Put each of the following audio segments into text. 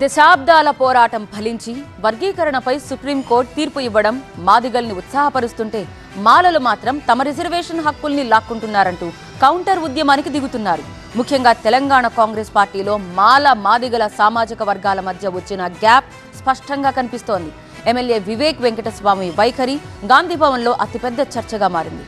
దశాబ్దాల పోరాటం ఫలించి వర్గీకరణపై సుప్రీంకోర్టు తీర్పు ఇవ్వడం మాదిగల్ని ఉత్సాహపరుస్తుంటే మాలలు మాత్రం తమ రిజర్వేషన్ హక్కుల్ని లాక్కుంటున్నారంటూ కౌంటర్ ఉద్యమానికి దిగుతున్నారు. ముఖ్యంగా తెలంగాణ కాంగ్రెస్ పార్టీలో మాల మాదిగల సామాజిక వర్గాల మధ్య వచ్చిన గ్యాప్ స్పష్టంగా కనిపిస్తోంది. ఎమ్మెల్యే వివేక్ వెంకటస్వామి వైఖరి గాంధీభవన్లో అతిపెద్ద చర్చగా మారింది.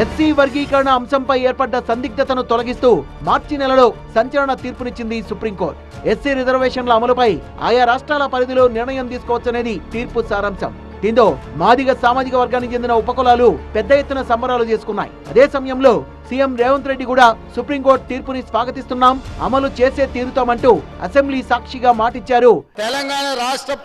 ఎస్సీ వర్గీకరణ అంశంపై ఏర్పడ్డ సందిగ్ధతను తొలగిస్తూ మార్చి నెలలో సంచలన తీర్పునిచ్చింది సుప్రీంకోర్టు. ఎస్సీ రిజర్వేషన్ల అమలుపై ఆయా రాష్ట్రాల పరిధిలో నిర్ణయం తీసుకోవచ్చనేది తీర్పు సారాంశం. దీంతో మాదిగ సామాజిక వర్గానికి చెందిన ఉపకులాలు పెద్ద ఎత్తున సంబరాలు చేసుకున్నాయి. అదే సమయంలో సీఎం రేవంత్ రెడ్డి కూడా సుప్రీంకోర్టు తీర్పుని స్వాగతిస్తున్నాం అమలు చేసే తీరుతామంటూ అసెంబ్లీ సాక్షిగా మాటిచ్చారు. తెలంగాణ రాష్ట్ర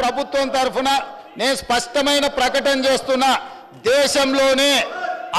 ప్రభుత్వం తరఫున నేను స్పష్టమైన ప్రకటన చేస్తున్నా దేశంలోనే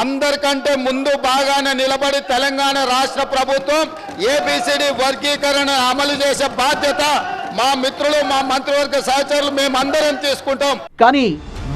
అందరికంటే ముందు బాగానే నిలబడి తెలంగాణ రాష్ట్ర ప్రభుత్వం ఏబిసిడి వర్గీకరణ అమలు చేసే బాధ్యత మా మిత్రులు మా మంత్రివర్గ సహచరులు మేమందరం తీసుకుంటాం. కానీ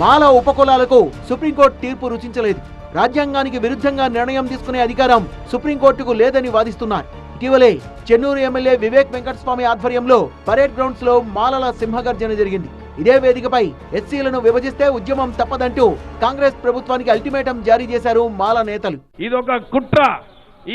మాల ఉపకులాలకు సుప్రీంకోర్టు తీర్పు రుచించలేదు. రాజ్యాంగానికి విరుద్ధంగా నిర్ణయం తీసుకునే అధికారం సుప్రీంకోర్టుకు లేదని వాదిస్తున్నారు. ఇటీవలే చెన్నూరు ఎమ్మెల్యే వివేక్ వెంకటస్వామి ఆధ్వర్యంలో పరేడ్ గ్రౌండ్స్లో మాలల సింహగర్జన జరిగింది. ఇదే వేదికపై ఎస్సీలను విభజిస్తే ఉద్యమం తప్పదంటూ కాంగ్రెస్ ప్రభుత్వానికి అల్టిమేటం జారీ చేశారు మాల నేతలు. ఇది ఒక కుట్ర.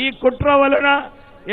ఈ కుట్ర వలన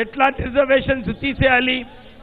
ఎట్లాంటి రిజర్వేషన్స్ తీసేయాలి?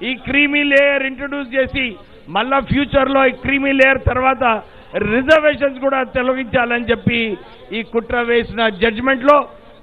ఈ క్రీమీ లేయర్ ఇంట్రొడ్యూస్ చేసి మళ్ళా ఫ్యూచర్లో ఈ క్రీమీ లేయర్ తర్వాత రిజర్వేషన్స్ కూడా తొలగించాలని చెప్పి ఈ కుట్ర వేసిన జడ్జిమెంట్లో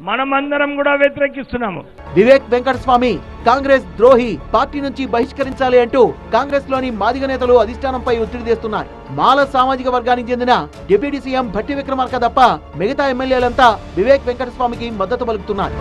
మనమందరం కూడా వ్యతిరేకిస్తున్నాము. వివేక్ వెంకటస్వామి కాంగ్రెస్ ద్రోహి పార్టీ నుంచి బహిష్కరించాలి అంటూ కాంగ్రెస్లోని మాదిగ నేతలు అధిష్టానంపై ఒత్తిడి తెస్తున్నారు. మాల సామాజిక వర్గానికి చెందిన డిప్యూటీ సీఎం భట్టి విక్రమార్క తప్ప మిగతా ఎమ్మెల్యేలంతా వివేక్ వెంకటస్వామికి మద్దతు పలుకుతున్నారు.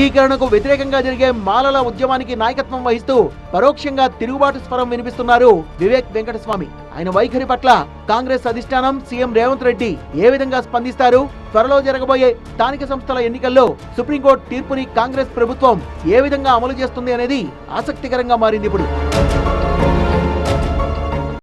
వర్గీకరణకు వ్యతిరేకంగా జరిగే మాలల ఉద్యమానికి నాయకత్వం వహిస్తూ పరోక్షంగా తిరుగుబాటు స్వరం వినిపిస్తున్నారు వివేక్ వెంకటస్వామి. ఆయన వైఖరి పట్ల కాంగ్రెస్ అధిష్టానం సీఎం రేవంత్ రెడ్డి ఏ విధంగా స్పందిస్తారు? త్వరలో జరగబోయే స్థానిక సంస్థల ఎన్నికల్లో సుప్రీంకోర్టు తీర్పుని కాంగ్రెస్ ప్రభుత్వం ఏ విధంగా అమలు చేస్తుంది అనేది ఆసక్తికరంగా మారింది ఇప్పుడు.